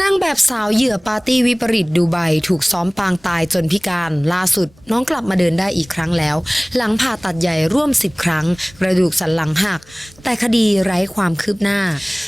นางแบบสาวเหยื่อปาร์ตี้วิปริตดูไบถูกซ้อมปางตายจนพิการ ล่าสุดน้องกลับมาเดินได้อีกครั้งแล้ว หลังผ่าตัดใหญ่ร่วม 10 ครั้ง กระดูกสันหลังหัก แต่คดีไร้ความคืบหน้า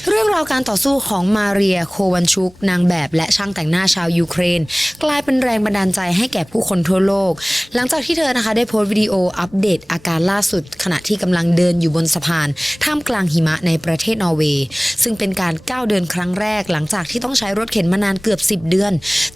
เรื่องราวการต่อสู้ของมาเรียโควันชุก นางแบบและช่างแต่งหน้าชาวยูเครน กลายเป็นแรงบันดาลใจให้แก่ผู้คนทั่วโลก หลังจากที่เธอนะคะได้โพสต์วิดีโออัปเดตอาการล่าสุด ขณะที่กำลังเดินอยู่บนสะพานท่ามกลางหิมะในประเทศนอร์เวย์ซึ่งเป็นการก้าวเดินครั้งแรกหลังจากที่ต้องใช้รถเข็นมานานเกือบ 10 เดือน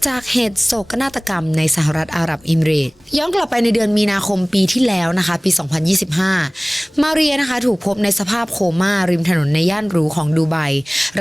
จากเหตุโศกนาฏกรรมในสหรัฐอาหรับเอมิเรตส์ย้อนกลับไปในเดือนมีนาคมปีที่แล้วนะคะ ปี 2025 มาเรียนะคะถูกพบในสภาพโคม่าริมถนนในย่านหรูของดูไบ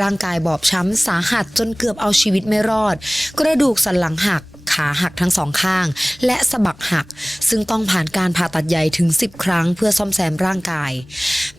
ร่างกายบอบช้ำสาหัสจนเกือบเอาชีวิตไม่รอด กระดูกสันหลังหักขาหักทั้งสองข้าง และสะบักหัก ซึ่งต้องผ่านการผ่าตัดใหญ่ถึง 10 ครั้งเพื่อซ่อมแซมร่างกาย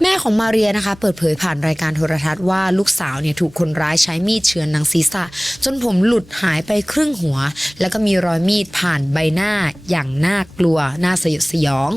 แม่ของมาเรียนะคะ เปิดเผยผ่านรายการโทรทัศน์ว่าลูกสาวเนี่ยถูกคนร้ายใช้มีดเฉือนหนังศีรษะ จนผมหลุดหายไปครึ่งหัว แล้วก็มีรอยมีดผ่านใบหน้าอย่างน่ากลัวน่าสยดสยอง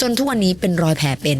จนทุกวันนี้เป็นรอยแผลเป็น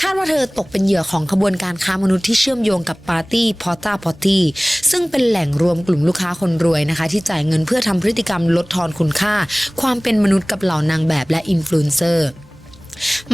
คาดว่าเธอตกเป็นเหยื่อของขบวนการค้ามนุษย์ที่เชื่อมโยงกับปาร์ตี้พอต้าพอตี้ซึ่งเป็นแหล่งรวมกลุ่มลูกค้าคนรวยนะคะ ที่จ่ายเงินเพื่อทำพฤติกรรมลดทอนคุณค่า ความเป็นมนุษย์กับเหล่านางแบบและอินฟลูเอนเซอร์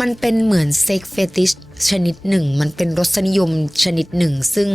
มันเป็นเหมือนเซ็กเฟติชชนิดหนึ่ง มันเป็นรสนิยมชนิดหนึ่ง ซึ่ง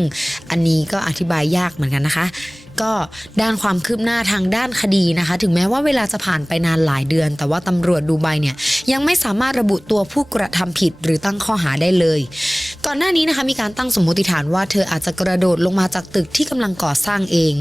อันนี้ก็อธิบายยากเหมือนกันนะคะก็ด้านความคืบหน้าทางด้านคดีนะคะ ถึงแม้ว่าเวลาจะผ่านไปนานหลายเดือน แต่ว่าตำรวจดูไบเนี่ยยังไม่สามารถระบุตัวผู้กระทำผิดหรือตั้งข้อหาได้เลย ก่อนหน้านี้นะคะมีการตั้งสมมติฐานว่าเธออาจจะกระโดดลงมาจากตึกที่กำลังก่อสร้างเอง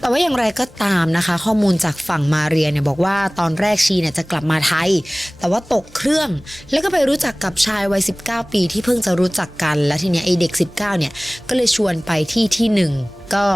แต่ว่าอย่างไรก็ตามนะคะ ข้อมูลจากฝั่งมาเรียเนี่ยบอกว่าตอนแรกชีเนี่ยจะกลับมาไทย แต่ว่าตกเครื่อง แล้วก็ไปรู้จักกับชายวัย 19 ปีที่เพิ่งจะรู้จักกัน แล้วทีเนี้ยไอเด็ก 19 เนี่ยก็เลยชวนไปที่ที่หนึ่งก็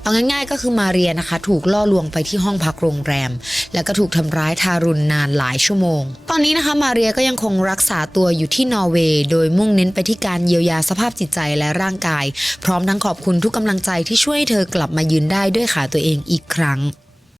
เอาง่ายๆก็คือมาเรียนะคะ ถูกล่อลวงไปที่ห้องพักโรงแรม แล้วก็ถูกทำร้ายทารุณนานหลายชั่วโมง ตอนนี้นะคะมาเรียก็ยังคงรักษาตัวอยู่ที่นอร์เวย์โดยมุ่งเน้นไปที่การเยียวยาสภาพจิตใจและร่างกาย พร้อมทั้งขอบคุณทุกกำลังใจที่ช่วยให้เธอกลับมายืนได้ด้วยขาตัวเองอีกครั้ง